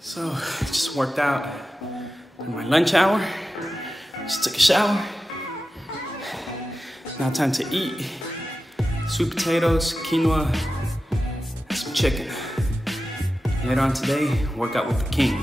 So, just worked out in my lunch hour. Just took a shower. Now time to eat. Sweet potatoes, quinoa, and some chicken. Later on today, work out with the king.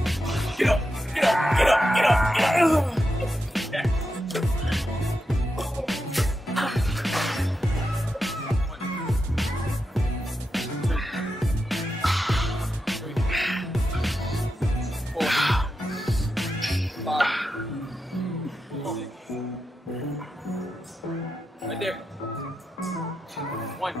One,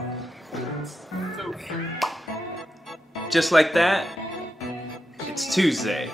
two. Just like that, it's Tuesday.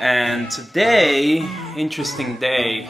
And today, interesting day,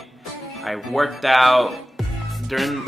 I worked out during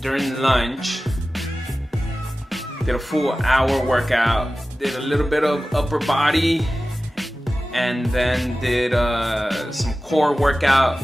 during lunch. Did a full hour workout. Did a little bit of upper body, and then did uh, some core workout.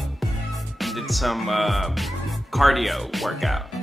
And did some uh, cardio workout.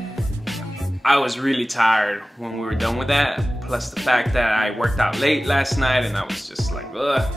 I was really tired when we were done with that. Plus the fact that I worked out late last night and I was just like, ugh.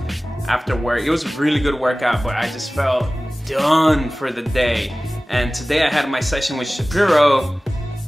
After work, it was a really good workout, but I just felt done for the day. And today I had my session with Shapiro.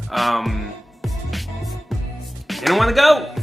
Um, didn't want to go,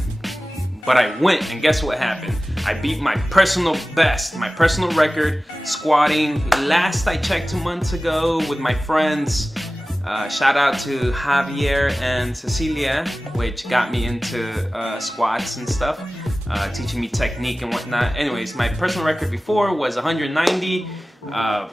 but I went and guess what happened? I beat my personal best, my personal record, squatting. Last I checked two months ago with my friends. Uh, shout out to Javier and Cecilia, which got me into uh, squats and stuff, uh, teaching me technique and whatnot. Anyways, my personal record before was 190. Uh,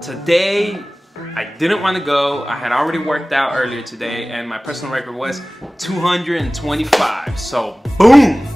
today, I didn't want to go. I had already worked out earlier today, and my personal record was 225. So, boom!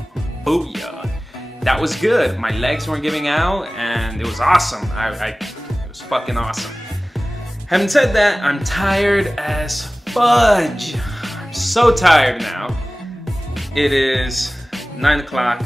Booyah! That was good. My legs weren't giving out, and it was awesome. I, I it was fucking awesome. Having said that, I'm tired as fudge. I'm so tired now. It is nine o'clock.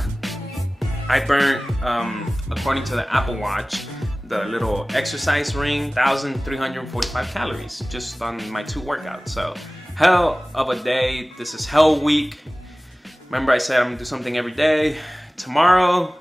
I burnt, um, according to the Apple Watch, the little exercise ring, 1,345 calories just on my two workouts. So, hell of a day. This is hell week. Remember I said I'm gonna do something every day. Tomorrow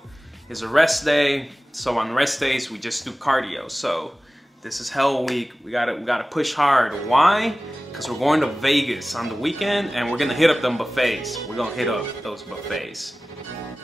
is a rest day. So on rest days, we just do cardio. So this is hell week. We gotta we gotta push hard. Why? Because we're going to Vegas on the weekend and we're gonna hit up them buffets. We're gonna hit up those buffets.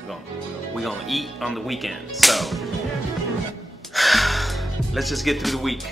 We're gonna, we're gonna eat on the weekend. So let's just get through the week.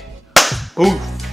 Oof.